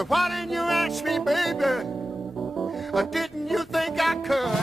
So why didn't you ask me, baby? Or didn't you think I could?